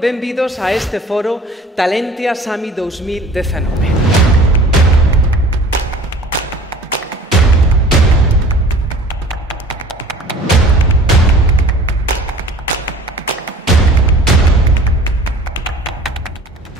Benvidos a este foro Talentia Sami 2019.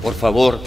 Por favor,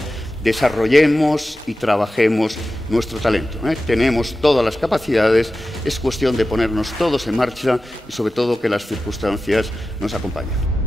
desarrollemos y trabajemos nuestro talento. ¿eh? Tenemos todas las capacidades, es cuestión de ponernos todos en marcha y sobre todo que las circunstancias nos acompañen.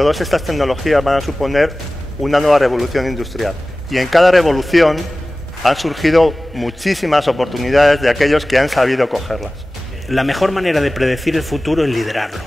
Todas estas tecnologías van a suponer una nueva revolución industrial y en cada revolución han surgido muchísimas oportunidades de aquellos que han sabido cogerlas. La mejor manera de predecir el futuro es liderarlo.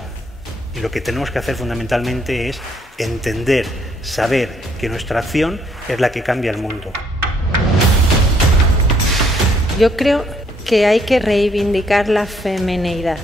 Y lo que tenemos que hacer fundamentalmente es entender, saber que nuestra acción es la que cambia el mundo. Yo creo que hay que reivindicar la femeneidad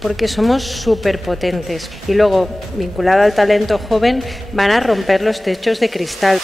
porque somos súper potentes y luego, vinculado al talento joven, van a romper los techos de cristal.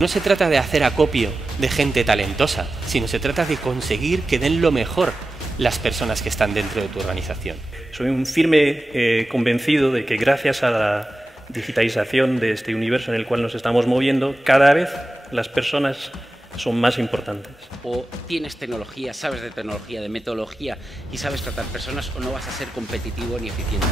No se trata de hacer acopio de gente talentosa, sino se trata de conseguir que den lo mejor las personas que están dentro de tu organización. Soy un firme eh, convencido de que gracias a la digitalización de este universo en el cual nos estamos moviendo, cada vez las personas son más importantes. O tienes tecnología, sabes de tecnología, de metodología y sabes tratar personas o no vas a ser competitivo ni eficiente.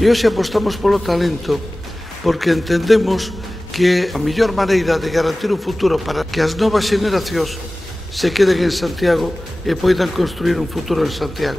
E hoxe apostamos polo talento porque entendemos que a mellor maneira de garantir un futuro para que as novas xeneracións se queden en Santiago e poidan construir un futuro en Santiago.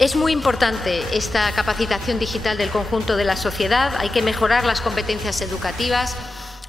Es muy importante esta capacitación digital del conjunto de la sociedad, hay que mejorar las competencias educativas,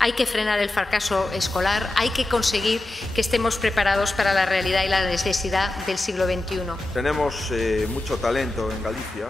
hay que frenar el fracaso escolar, hay que conseguir que estemos preparados para la realidad y la necesidad del siglo XXI. Tenemos eh, mucho talento en Galicia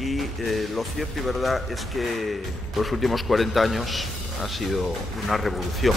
y eh, lo cierto y verdad es que los últimos 40 años ha sido una revolución.